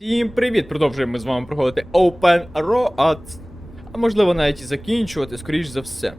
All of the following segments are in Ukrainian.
Всім привіт! Продовжуємо з вами проходити Open Road. А можливо навіть і закінчувати, скоріш за все.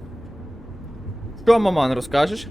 Що, маман, розкажеш?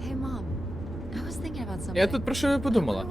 Hey, Mom. I was about. Я тут про що подумала.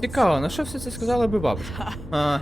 Цікаво, на що все це сказала би бабушка? А,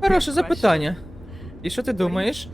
хороше запитання. І що ти думаєш?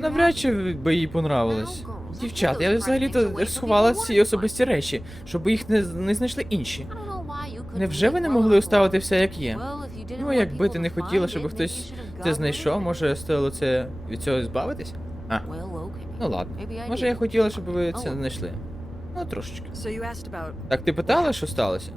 Навряд чи би їй понравилось. Дівчата, я взагалі-то сховала ці особисті речі, щоб їх не, не знайшли інші. Невже ви не могли оставити все як є? Ну, якби ти не хотіла, щоб хтось це знайшов, може стоїло це від цього збавитися? А. Ну ладно. Може я хотіла, щоб ви це знайшли. Ну, трошечки. Так ти питала, що сталося?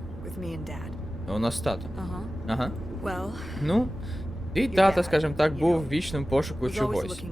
У нас тато. Ага. Ну, твій тато, скажімо так, був в вічному пошуку чогось.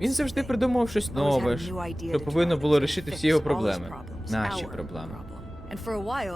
Він завжди придумав щось нове, що повинно було рішити всі його проблеми. Наші проблеми.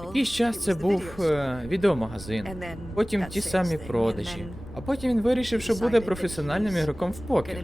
Якийсь час це був е, відеомагазин, потім ті самі продажі. А потім він вирішив, що буде професіональним ігроком в покер.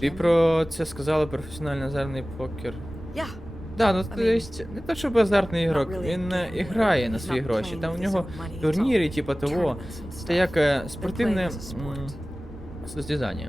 Ти про це сказала професіональний азартний покер. Да, ну то есть не то, щоб азартний ігрок, він е, грає на свої гроші. Там у нього турніри, типу того. Це як е, спортивне состязання.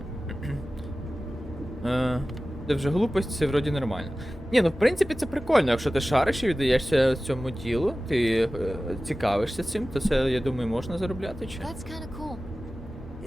Це вже глупость, це вроді нормально. Ні, ну в принципі це прикольно, якщо ти шариш і віддаєшся цьому ділу, ти е, цікавишся цим, то це, я думаю, можна заробляти чи. That's kind of cool.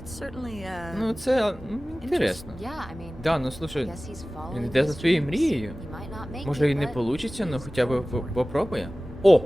It's certainly uh, Ну це м, інтересно. Yeah, I mean, Да, ну слушай, he's він following йде his за своєю dreams. мрією. He might not make Може it, і не but получиться, ну he's хоча б going for it. попробує. О!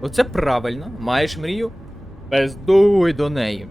Оце правильно. Маєш мрію? Бездуй до неї.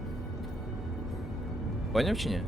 Поняв чи ні?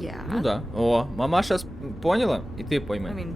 Yeah. Ну да. О, мамаша с- поняла, і ти I пойми. mean,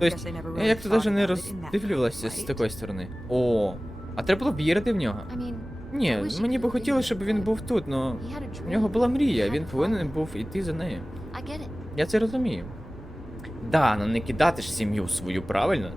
То есть, I я really як то навіть не роздивлювався з такої сторони. О, а треба було вірити в нього. I mean, Ні, I мені би хотілося, щоб він був тут, a в нього була мрія, він повинен був іти за нею. I. Я це розумію. Да, ну не кидати ж сім'ю свою, правильно?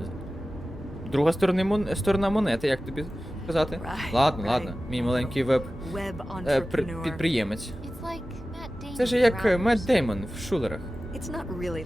Друга сторона, мон... сторона монети, як тобі сказати? Right, Ладно, right. ладно, мій маленький веб е, підприємець. Це ж як е, Мед Деймон в шулерах.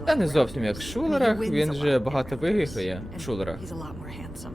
Та не зовсім як в шулерах, він же багато виграє в шулерах.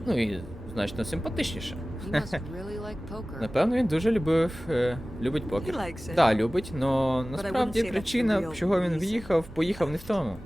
Ну і значно симпатичніше. Напевно, він дуже любив е, любить покер. Так, любить, але насправді причина, чого він в'їхав, поїхав не в тому.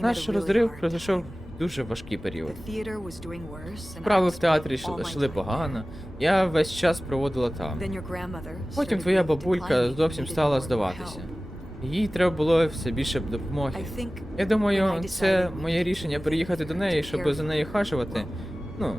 Наш розрив пройшов дуже важкий період. Справи в театрі йшли, погано. Я весь час проводила там. Потім твоя бабулька зовсім стала здаватися. Їй треба було все більше допомоги. Я думаю, це моє рішення приїхати до неї, щоб за нею хажувати. Ну,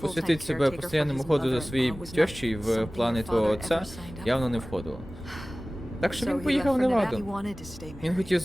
посвятити себе постійному ходу за своєю тещою в плани твого отця явно не входило. Так що він поїхав в Неваду. Він хотів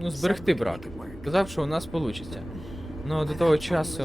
ну, зберегти брак. Казав, що у нас вийде. Ну, до того часу.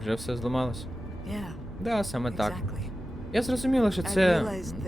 Вже все зламалось. Да, саме так. Я зрозуміла, що це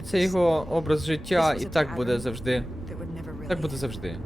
це його образ життя і так буде завжди. Так буде завжди.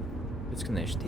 Безконечно.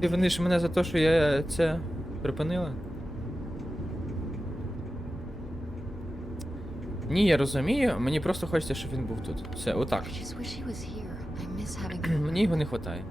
Ти виниш мене за те, що я це припинила? Ні, я розумію, мені просто хочеться, щоб він був тут. Все, отак. Мені його не вистачає.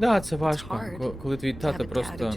Да, це важко, коли твій тато просто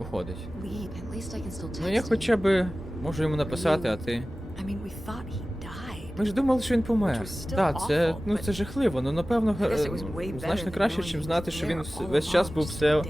уходить. Ну я хоча б можу йому написати, а ти. Ми ж думали, що він помер. Так, це ну це жахливо, ну напевно е, значно краще, ніж знати, що він весь час був все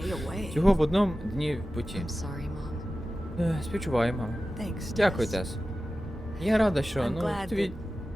його в одному дні в путі. Е, Співчуваю, мама. Дякую, Тес. Я рада, що ну glad твій,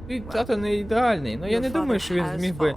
твій тато не ідеальний, але я не думаю, що він зміг би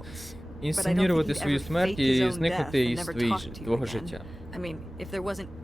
інсценірувати свою смерть і зникнути із твоїх твого життя.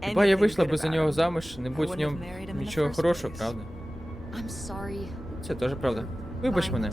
Хіба я вийшла би за нього заміж, не будь в ньому нічого хорошого, правда? Це теж правда. Вибач мене,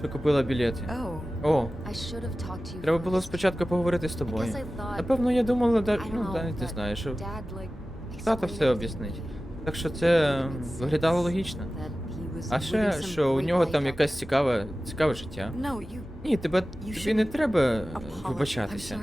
що купила білети. О, треба було спочатку поговорити з тобою. Напевно, я думала, да, ну, да, ти знаєш, тато все об'яснить. Так що це виглядало логічно. А ще що у нього там якесь цікаве, цікаве життя. Ні, тебе тобі не треба е, вибачатися.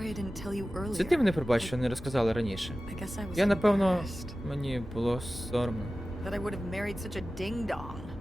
Це ти мене пробач, що не розказала раніше. Я напевно мені було соромно.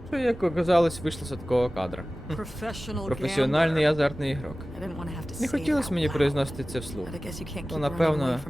Що як оказалось, вийшло з такого кадра. Професіональний азартний ігрок. Не хотілося мені произносити це вслух. Ну, напевно,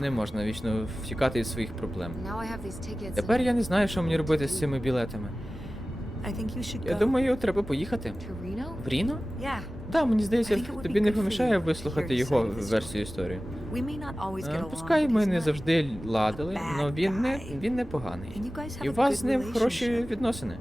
не можна вічно втікати від своїх проблем. Тепер я не знаю, що мені робити з цими білетами. Я думаю, треба поїхати. В Ріно? Так, мені здається, тобі не помішає вислухати його версію історії. Е. Пускай ми не завжди ладили, але він не, він have І у вас з ним хороші відносини.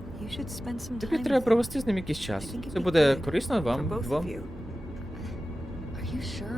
Тобі треба провести з ним якийсь час. Це буде корисно вам двом.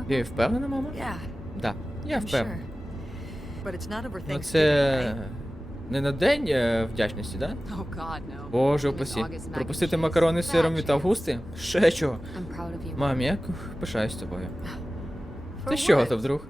Ти впевнена, мама? Так, я over Ну це? Не на день е, вдячності, так? Oh. Боже упасі. Пропустити макарони з сиром від. Августи? Ще чого? Мам, я пишаюсь тобою. Ти з чого то вдруг?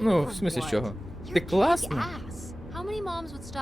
Ну, в смислі, з чого? Ти класна.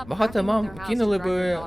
Багато мам кинули би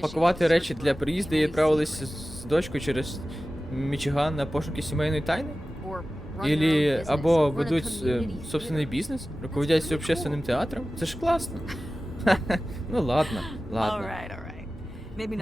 Пакувати речі для приїзду і secrets? з дочкою через Мічиган на пошуки сімейної тайни? Business, або ведуть е, собственний бізнес, руководять общественним театром. Це ж класно. ну ладно, ладно.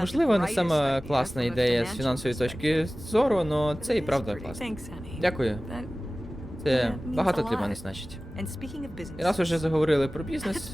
Можливо, не сама класна ідея з фінансової точки зору, але це і правда класно. Дякую. Це багато для мене значить. І раз уже заговорили про бізнес,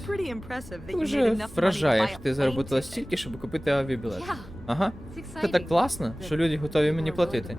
дуже вражає, що ти заробила стільки, щоб купити авіабілет. Ага, це так класно, що люди готові мені платити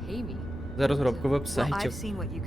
за розробку веб-сайтів.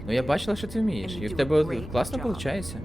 Ну я бачила, що ти вмієш, і в тебе класно виходить.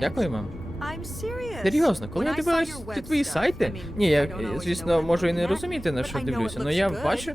Дякую, мам. I'm serious. Серйозно, коли я дивилась ті твої сайти, ні, я, I don't always звісно, можу і не розуміти, на що дивлюся, але я бачу,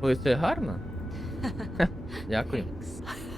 коли це гарно. Дякую.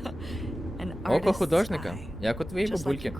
Око художника, як у твоїй бабульки.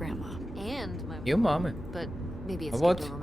І у мами.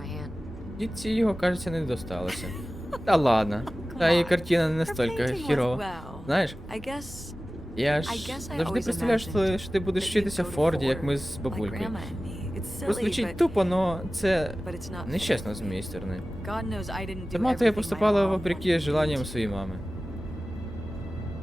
hand. Дітці його, кажеться, не досталося. Та ладно. Та і картина не настільки хірова. Знаєш, I guess я ж I guess I завжди представляю, що ти, будеш вчитися в Форді, як ми з бабулькою. But, тупо, но це нечесно з to моєї сторони. Сама то я поступала вопреки желанням своєї мами.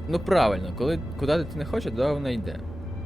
Ну правильно, коли куди дитина хоче, туди вона йде.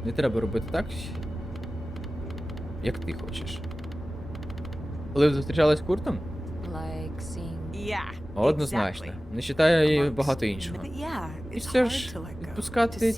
Не треба робити так, як ти хочеш. Коли ви зустрічалась з Куртом, однозначно. Не читаю і багато іншого. І все ж. Відпускати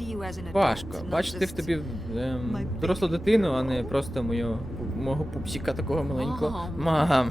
важко. Бачити в тобі ем, дорослу дитину, а не просто мою, мого пупсіка такого маленького. Мам. Мам,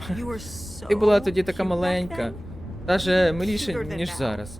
ти була тоді така маленька. навіть миліше, ніж зараз.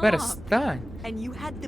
Перестань.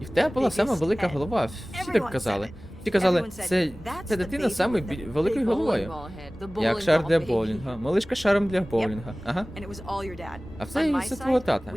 І в тебе була сама велика голова. Всі так казали. Всі казали, це, це дитина з бі- великою головою. Як шар для боулінга. Малишка шаром для боулінга. Ага. А все із-за твого тата.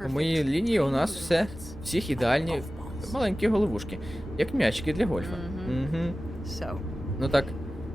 perfect моїй лінії у нас все, всіх ідеальні маленькі головушки, як м'ячики для гольфа. Угу. Ну так,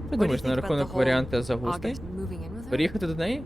що думаєш на рахунок варіанта з Августи? Moving in with her? Переїхати до неї?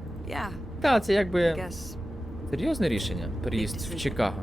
Та, це якби серйозне рішення. Переїзд в. Чикаго.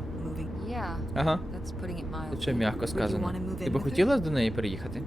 Ага. Це м'яко сказано. Ти би хотіла до неї переїхати?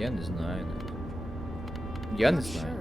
Я не знаю. Я не знаю.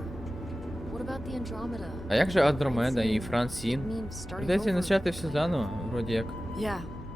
А як же Андромеда і Франсін? Придеться почати все заново, вроді як.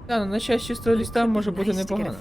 Та, ну на час чистого ліста може бути непогано.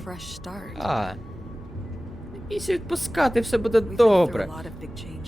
А. Бійся відпускати, все буде добре.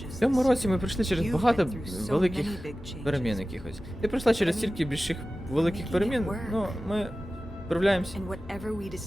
В цьому році ми пройшли через багато великих перемін якихось. Ти пройшла через стільки більших великих перемін. Ну, ми справляємося.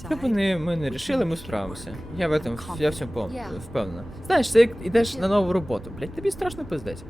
Що б не, ми не рішили, ми справимося. Я в этом, я в цьому впевнена. Знаєш, це як ідеш на нову роботу, блядь, тобі страшно пиздець.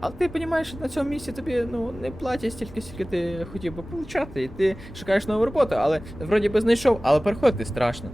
Але ти розумієш, що на цьому місці тобі ну, не платять стільки, скільки ти хотів би получати, і ти шукаєш нову роботу, але вроді би знайшов, але переходити страшно.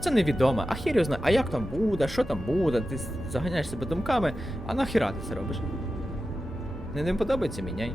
Це невідомо, а хір його знає, а як там буде, що там буде, ти заганяєш себе думками, а нахіра ти це робиш? Не, не подобається, міняй.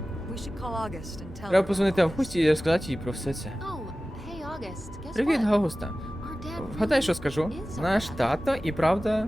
Треба позвонити Августі і розказати їй про все це. Oh, Привіт? Августа. Our Вгадай, що скажу. Наш тато і правда.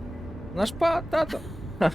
Наш па тато.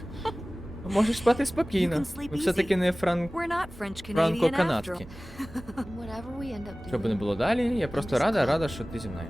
Можеш спати спокійно. Ми все-таки не франк... We're not French Canadian after франко-канадські. all. Whatever we end up Що би не було далі, я просто рада, рада, що ти зі мною.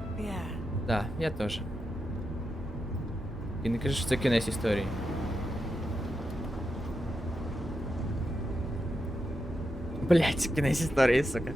Так, я теж. І не кажи, що це кінець історії. Блять, кінець історії, сука.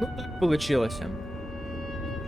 ну так получилося.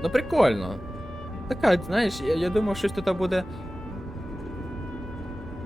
Ну прикольно. Така, знаєш, я, я думав, щось тут буде.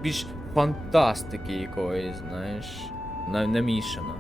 Більш фантастики якоїсь, знаєш, на- намішано.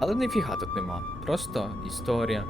Але ніфіга тут нема. Просто історія.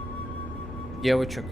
Дівочок.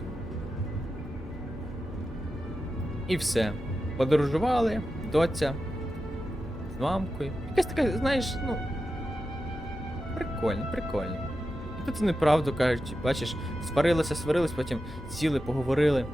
І все. Подорожували, доця з мамкою. Якась така, знаєш, ну. Прикольно, прикольно. І тут вони правду кажуть, бачиш, сварилися, сварились, потім сіли, поговорили.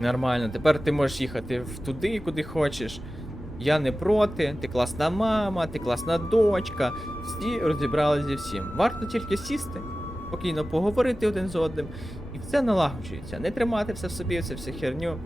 Нормально, тепер ти можеш їхати туди, куди хочеш. Я не проти, ти класна мама, ти класна дочка. Всі розібралися зі всім. Варто тільки сісти, спокійно поговорити один з одним, і все налагоджується. Не тримати все в собі, це все херню.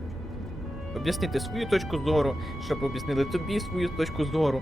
Об'яснити свою точку зору, щоб об'яснили тобі свою точку зору.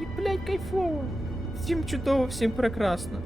І, блядь, кайфово. Всім чудово, всім прекрасно.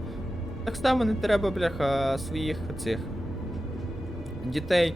Так само не треба, бляха, своїх цих дітей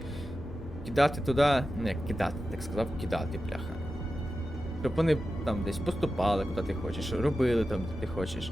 кидати туди. Не кидати, так сказав, кидати, бляха. Щоб вони там десь поступали, куди ти хочеш, робили там, де ти хочеш.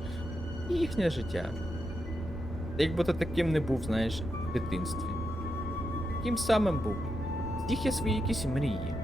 І їхнє життя. Якби то таким не був, знаєш, в дитинстві. Таким самим був. Всіх є свої якісь мрії.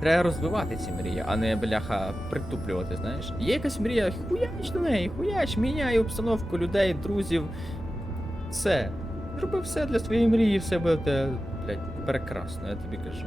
Треба розвивати ці мрії, а не бляха притуплювати, знаєш. Є якась мрія, хуяч на неї, хуяч, міняй обстановку людей, друзів. Все. Зроби все для своєї мрії, все буде, блядь, прекрасно, я тобі кажу.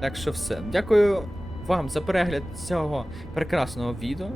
Так що все. Дякую вам за перегляд цього прекрасного відео,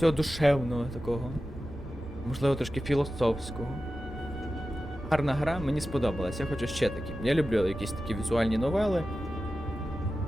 цього душевного такого, можливо, трошки філософського. Гарна гра, мені сподобалась. Я хочу ще такі. Я люблю якісь такі візуальні новели.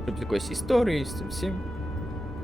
тут якоїсь історії з цим всім.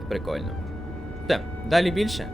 Прикольно. Все, далі більше.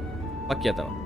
Пакетово.